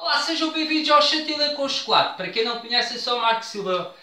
Olá, sejam bem-vindos ao Chantilly com Chocolate. Para quem não conhece, eu sou o Marco Silva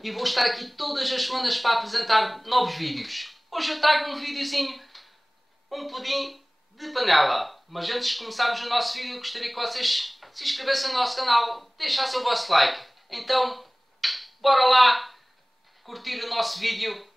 e vou estar aqui todas as semanas para apresentar novos vídeos. Hoje eu trago um videozinho, um pudim de panela. Mas antes de começarmos o nosso vídeo, gostaria que vocês se inscrevessem no nosso canal, deixassem o vosso like. Então, bora lá curtir o nosso vídeo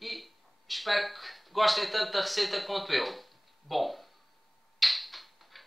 e espero que gostem tanto da receita quanto eu. Bom,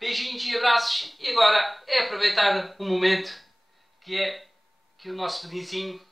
beijinhos e abraços e agora é aproveitar o momento que é que o nosso pudinzinho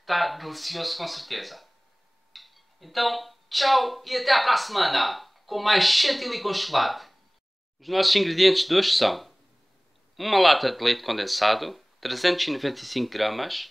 está delicioso com certeza. Então, tchau e até para a semana com mais chantilly com chocolate. Os nossos ingredientes de hoje são uma lata de leite condensado, 395 gramas,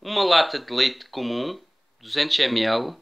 uma lata de leite comum, 200 ml,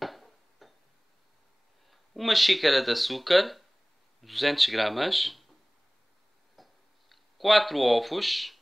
uma xícara de açúcar, 200 gramas, 4 ovos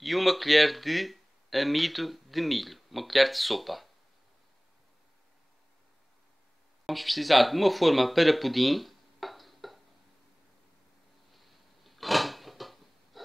e uma colher de amido de milho, uma colher de sopa. Vamos precisar de uma forma para pudim.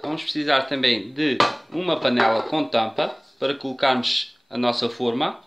Vamos precisar também de uma panela com tampa para colocarmos a nossa forma.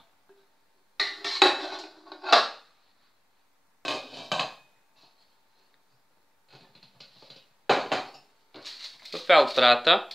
Papel prata.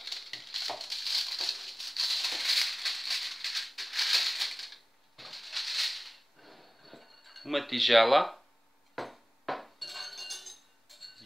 Uma tigela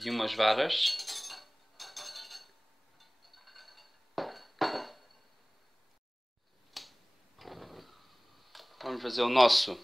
e umas varas. Vamos fazer o nosso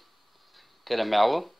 caramelo.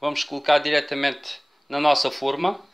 Vamos colocar diretamente na nossa forma.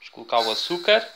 Vamos colocar o açúcar.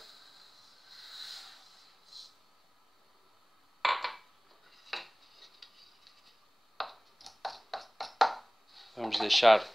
Vamos deixar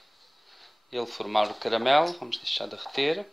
ele formar o caramelo. Vamos deixar derreter.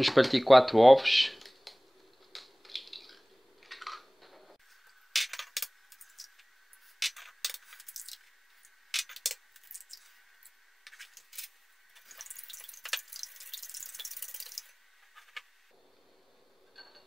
Vamos partir quatro ovos.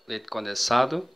Leite condensado.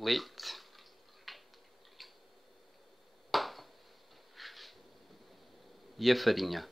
Leite. E a farinha.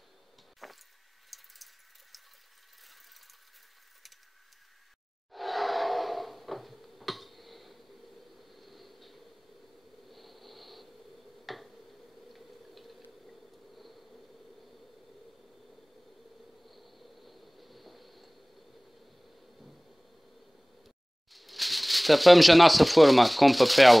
Tapamos a nossa forma com papel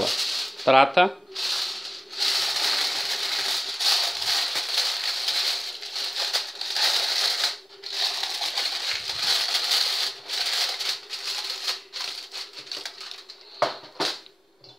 prata.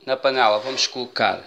Na panela vamos colocar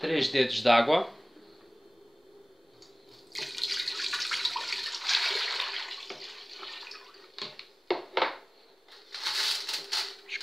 três dedos de água.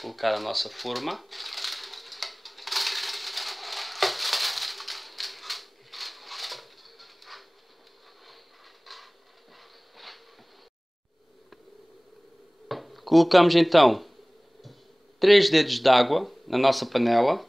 Colocar a nossa forma. Colocamos então três dedos de água na nossa panela.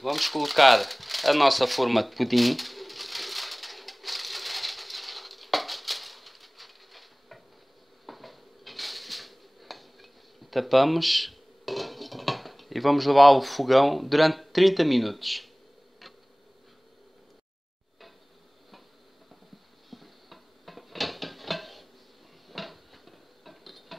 Vamos colocar a nossa forma de pudim. Tapamos e vamos levar ao fogão durante 30 minutos.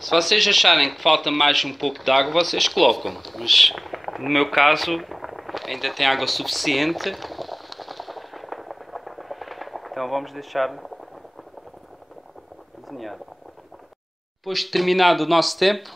Se vocês acharem que falta mais um pouco de água, vocês colocam. Mas no meu caso ainda tem água suficiente. Então vamos deixar cozinhar. Depois de terminado o nosso tempo,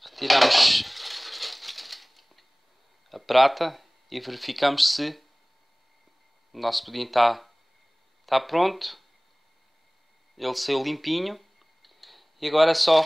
retiramos a prata e verificamos se o nosso pudim está, está pronto. Ele saiu limpinho. E agora é só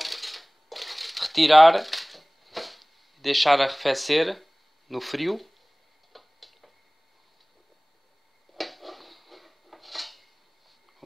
retirar deixar arrefecer no frio.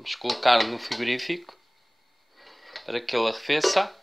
Vamos colocar no frigorífico para que ele arrefeça.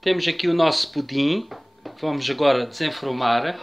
Temos aqui o nosso pudim. Vamos agora desenformar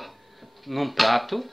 num prato.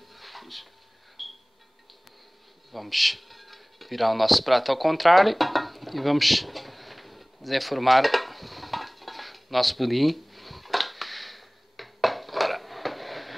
Vamos virar o nosso prato ao contrário e vamos desenformar o nosso pudim. Ora,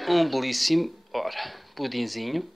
um belíssimo ora, pudinzinho.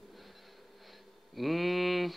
Hum.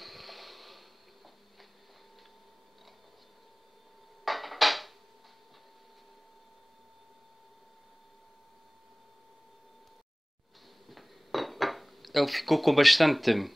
Ele ficou com bastante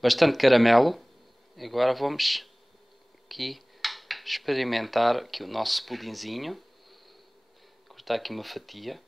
bastante caramelo. Agora vamos aqui experimentar aqui o nosso pudinzinho. Cortar aqui uma fatia.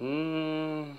Hum.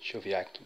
Deixa eu ver aqui.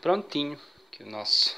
Prontinho. Aqui o nosso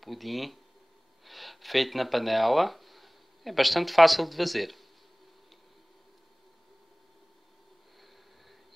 pudim feito na panela. É bastante fácil de fazer.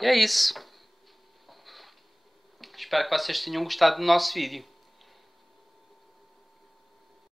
E é isso. Espero que vocês tenham gostado do nosso vídeo.